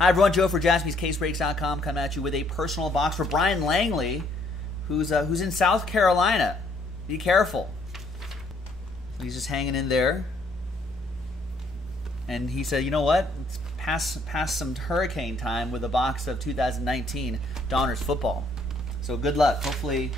Hi, everyone. Joe for JaspysCaseBreaks.com coming at you with a personal box for Brian Langley, who's uh, who's in South Carolina. Be careful. He's just hanging in there. And he said, you know what? Let's pass, pass some hurricane time with a box of 2019 Donruss football. So good luck. Hopefully,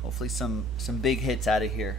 hopefully some, some big hits out of here.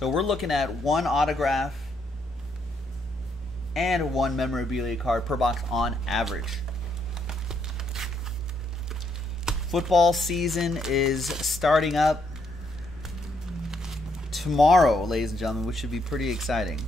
So we're looking at one autograph and one memorabilia card per box on average. Football season is starting up tomorrow, ladies and gentlemen, which should be pretty exciting.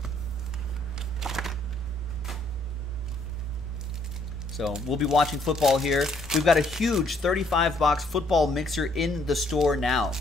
So we'll be watching football here. We've got a huge 35 box football mixer in the store now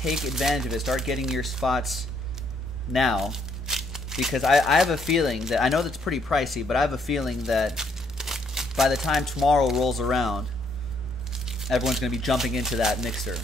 take advantage of it. Start getting your spots now. Because I, I have a feeling that, I know that's pretty pricey, but I have a feeling that by the time tomorrow rolls around, everyone's going to be jumping into that mixer.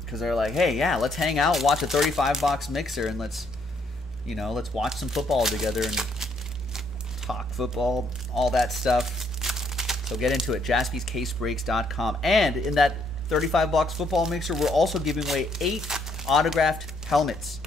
Because they're like, hey, yeah, let's hang out, watch a 35 box mixer, and let's, you know, let's watch some football together and talk football, all that stuff. So get into it, jaspyscasebreaks.com. And in that 35 bucks football mixer, we're also giving away eight autographed helmets,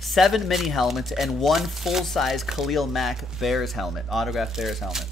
seven mini helmets, and one full-size Khalil Mack Bears helmet, autographed Bears helmet.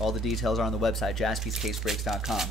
All the details are on the website, jaspyscasebreaks.com.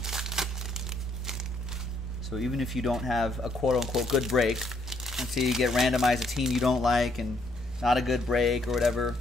So even if you don't have a quote-unquote good break, let's say you get randomized a team you don't like and not a good break or whatever,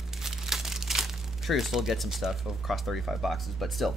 I'm sure you'll still get some stuff across 35 boxes, but still,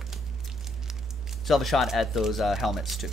Still have a shot at those uh, helmets too.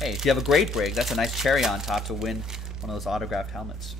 Hey, if you have a great break, that's a nice cherry on top to win one of those autographed helmets.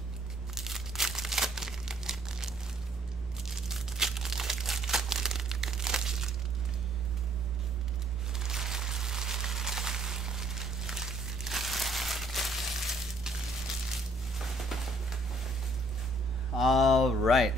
All right.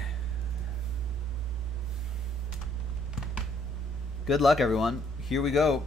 Good luck, everyone. Here we go.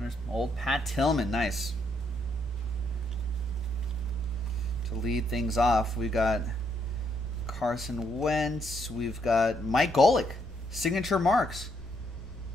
There's old Pat Tillman. Nice. To lead things off, we got Carson Wentz. We've got Mike Golic. Signature marks.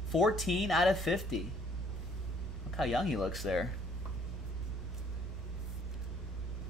14 out of 50. Look how young he looks there.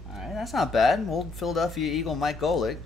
All right, that's not bad. Old Philadelphia Eagle Mike Golic.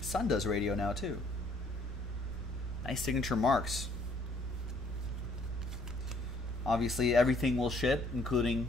Son does radio now, too. Nice signature marks. Obviously, everything will ship, including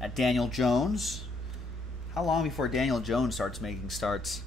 at Daniel Jones. How long before Daniel Jones starts making starts?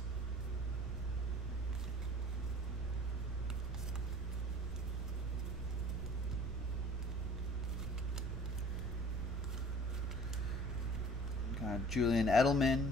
Got Julian Edelman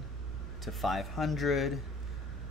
to 500.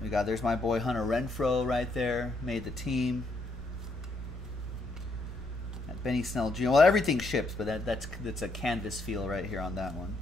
We got there's my boy Hunter Renfrow right there, made the team. Benny Snell Jr. Well, everything ships, but that, that's that's a canvas feel right here on that one.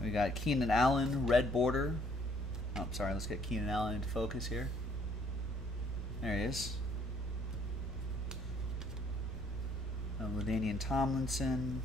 We got Keenan Allen, red border. Oh, sorry, let's get Keenan Allen into focus here. There he is. Uh, LaDainian Tomlinson.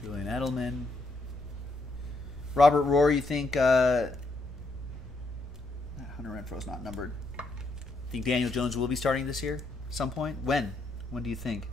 Julian Edelman. Robert Rohr, you think uh, Hunter Renfrow's not numbered? Think Daniel Jones will be starting this year? at Some point? When? When do you think?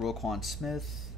Roquan Smith,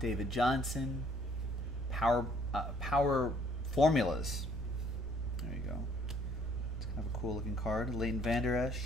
David Johnson, Power uh, power formulas. There you go. It's kind of a cool looking card. Leighton Vander Esch.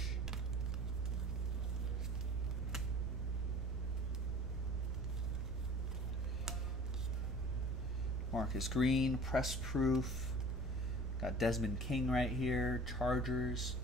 Marcus Green, press proof. Got Desmond King right here, Chargers.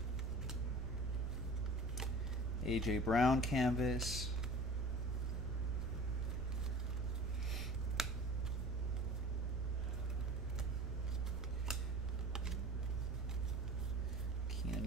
AJ Brown canvas.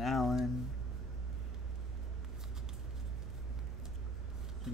Allen.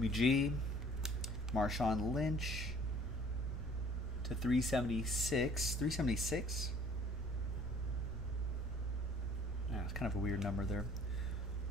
Jimmy G. Marshawn Lynch to 376. 376? Yeah, it's kind of a weird number there.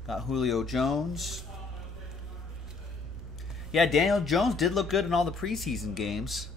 Got Julio Jones. Yeah, Daniel Jones did look good in all the preseason games.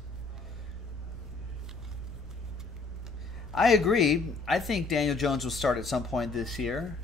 I agree. I think Daniel Jones will start at some point this year.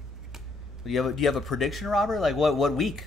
Do you have a, do you have a prediction, Robert? Like what what week?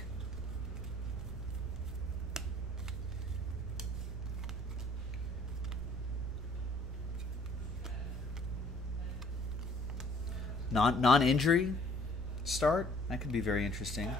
Non non injury start that could be very interesting.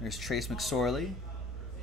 There's Trace McSorley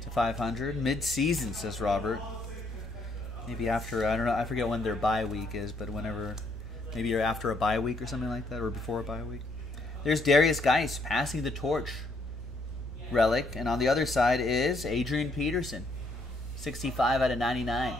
to 500. Mid-season, says Robert. Maybe after, I don't know, I forget when their bye week is, but whenever, maybe you're after a bye week or something like that, or before a bye week. There's Derrius Guice passing the torch relic. And on the other side is Adrian Peterson, 65 out of 99.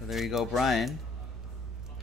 So there you go, Brian.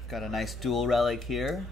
Got a nice dual relic here.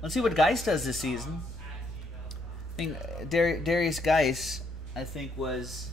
Let's see what Guice does this season. I think uh, Dar- Derrius Guice, I think was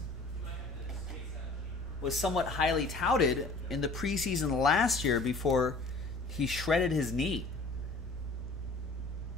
was somewhat highly touted in the preseason last year before he shredded his knee,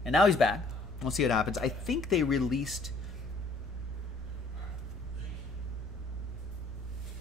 and now he's back. We'll see what happens. I think they released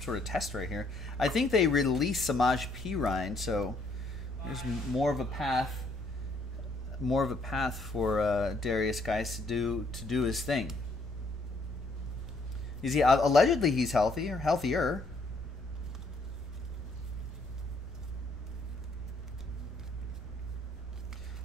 sort of test right here. I think they released Samaje Perine, so there's more of a path more of a path for uh, Derrius Guice to do to do his thing. Is he uh, allegedly he's healthy or healthier?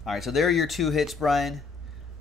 All right, so there are your two hits, Brian.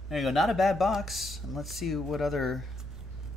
There you go. Not a bad box. And let's see what other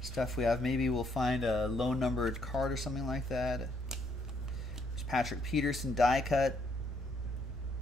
stuff we have. Maybe we'll find a low numbered card or something like that. There's Patrick Peterson die cut.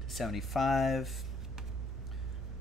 75.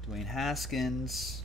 Dwayne Haskins.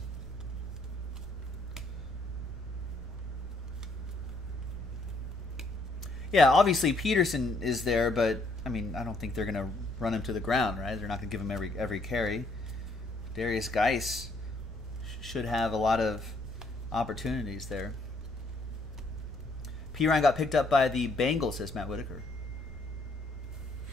Yeah, obviously Peterson is there, but I mean, I don't think they're going to run him to the ground, right? They're not going to give him every every carry. Derrius Guice should have a lot of opportunities there. Perine got picked up by the Bengals, says Matt Whitaker.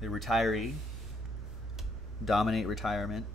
The retiree dominate retirement.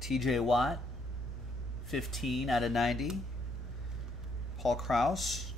TJ Watt, 15 out of 90. Paul Krause.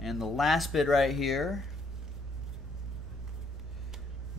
And the last bid right here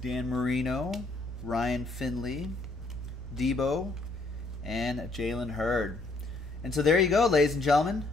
Dan Marino, Ryan Finley, Deebo, and Jalen Hurd. And so there you go, ladies and gentlemen.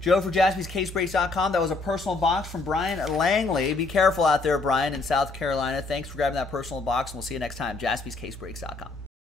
Joe for jaspyscasebreaks.com. That was a personal box from Brian Langley. Be careful out there, Brian, in South Carolina. Thanks for grabbing that personal box, and we'll see you next time. jaspyscasebreaks.com.